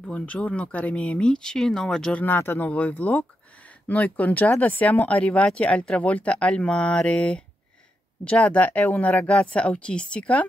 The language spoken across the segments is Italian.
Buongiorno cari miei amici, nuova giornata, nuovo vlog. Noi con Giada siamo arrivati altra volta al mare. Giada è una ragazza autistica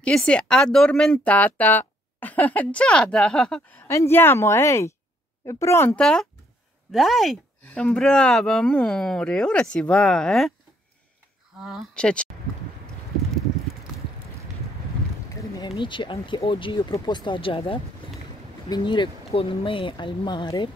che si è addormentata. Giada, andiamo, ehi. È pronta? Dai, brava amore, ora si va, eh? C'è Cari miei amici, anche oggi io ho proposto a Giada venire con me al mare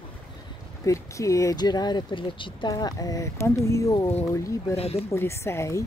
perché girare per la città eh, quando io libera dopo le 6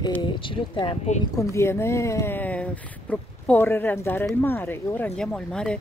e ce l'ho tempo mi conviene eh, proporre andare al mare. E ora andiamo al mare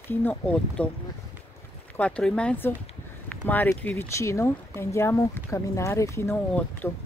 fino 8 4 e mezzo mare qui vicino e andiamo a camminare fino 8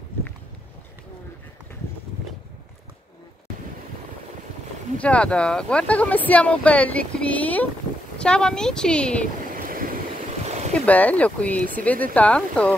Giada, guarda come siamo belli qui. Ciao amici. Che bello qui, si vede tanto.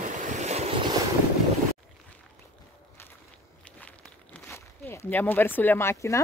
Andiamo verso la macchina.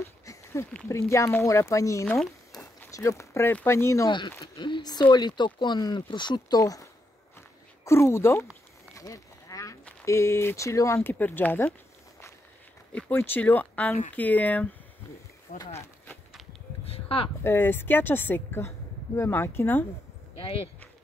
Prendiamo ora panino. Ce l'ho panino solito con prosciutto crudo e ce l'ho anche per Giada e poi ce l'ho anche Ah. Eh, schiaccia secca. Dove macchina?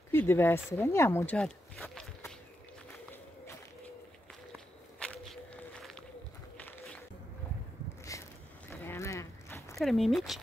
Qui deve essere. Andiamo già. Cari miei amici,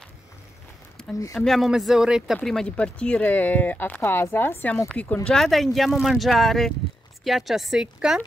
abbiamo mezz'oretta prima di partire a casa. Siamo qui con Giada e andiamo a mangiare schiaccia secca.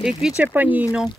E qui c'è panino.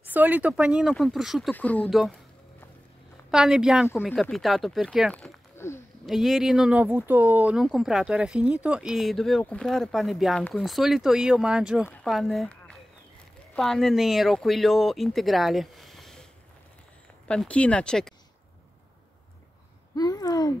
Solito panino con prosciutto crudo. Pane bianco mi è capitato perché ieri non ho avuto, non comprato, era finito e dovevo comprare pane bianco. In solito io mangio pane, pane nero, quello integrale. Panchina c'è. Mm.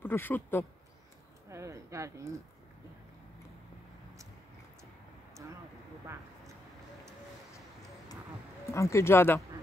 Prosciutto. Anche Giada.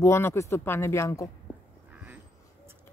Buono questo pane bianco.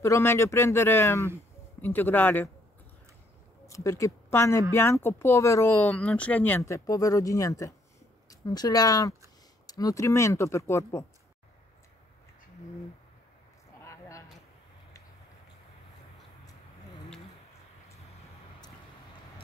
Però meglio prendere mm, integrale. Perché pane bianco povero non ce l'ha niente, povero di niente. Non ce l'ha nutrimento per corpo.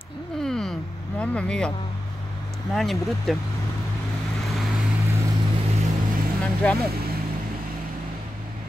Mmm, mamma mia, mani brutte. Mangiamo.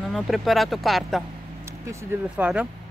Non ho preparato carta. Che si deve fare?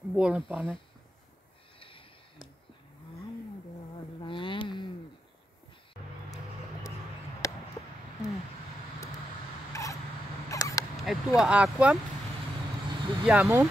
buono pane e tua acqua. Vediamo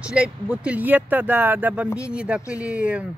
ce l'hai bottiglietta da, da bambini da quelli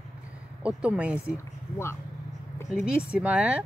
8 mesi. Wow. Livissima eh?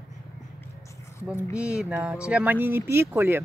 Bambina, ce l'ha manini piccoli.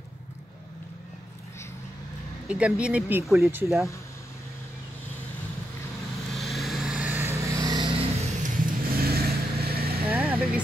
E gambini piccoli ce l'ha.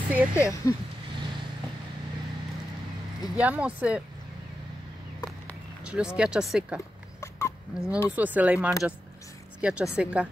Eh, avevi sete? Vediamo se ce lo schiaccia secca. Non lo so se lei mangia schiaccia secca.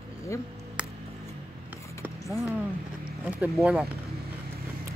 Mm, questa è buona.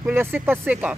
Quella secca secca.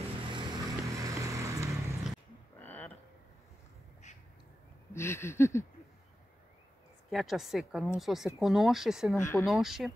Schiaccia secca, non so se conosci, se non conosci.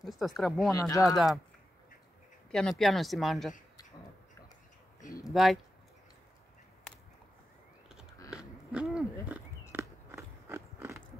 Questa è strabuona già da... Piano piano si mangia. Dai. Mm.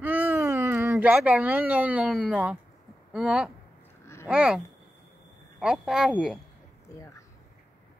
Mm, già da no, no, no, no. no. Eh. a casa. Ja.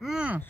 Mm.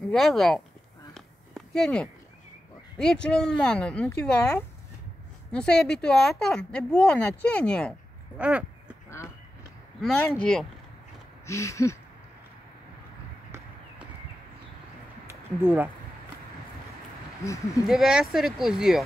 Guarda, tieni, io ce l'ho in mano, non ti va? Non sei abituata? È buona, tieni. Eh, mangi. Dura. Deve essere così.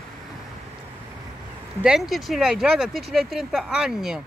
Denti ce l'hai già, da te ce l'hai 30 anni.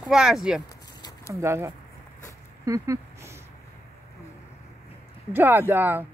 Quasi. Andata. Giada,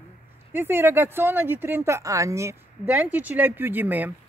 te sei ragazzona di 30 anni, denti ce l'hai più di me.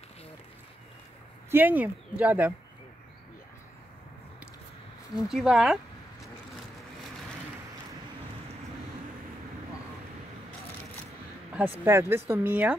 Tieni, Giada. Non ti va? Aspetta, questa mia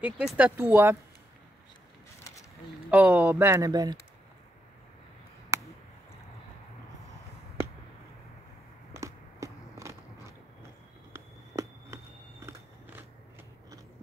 e questa tua. Oh, bene, bene.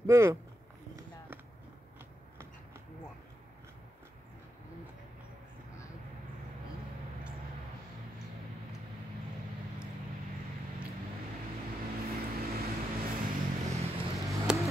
Beh.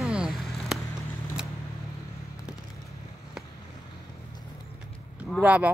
Mm. Brava.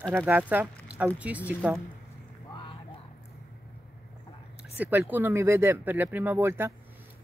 Ragazza autistica. Se qualcuno mi vede per la prima volta,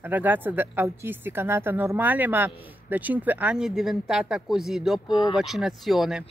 ragazza autistica nata normale, ma da 5 anni è diventata così dopo vaccinazione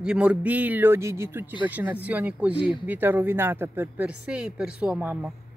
di morbillo, di, di tutte vaccinazioni così, vita rovinata per, per sé e per sua mamma.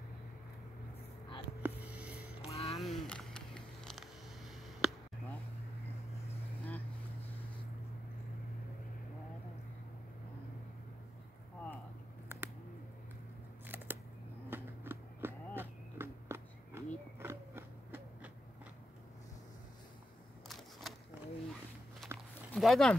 Guarda.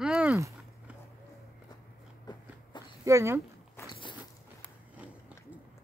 Mm. Vieni.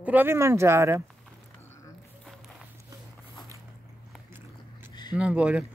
Provi a mangiare. Non vuole.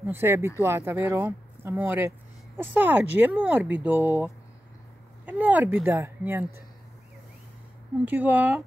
Non sei abituata, vero? Amore. Assaggi, è morbido. È morbida. Niente. Non ti va?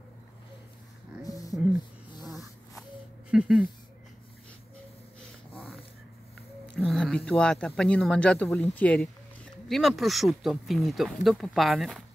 Non abituata. Panino mangiato volentieri. Prima prosciutto, finito. Dopo pane.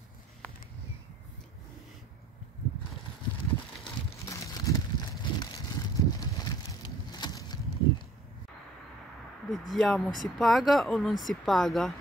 Vediamo, si paga o non si paga?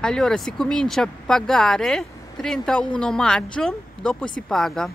Allora, si comincia a pagare 31 maggio, dopo si paga.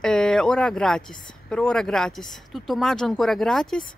Eh, ora gratis, per ora gratis. Tutto maggio ancora gratis.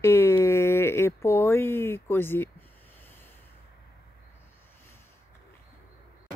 E, e poi così.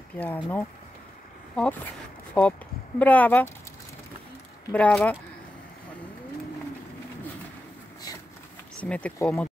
Piano. Hop, hop. Brava. Brava. Si mette comodo.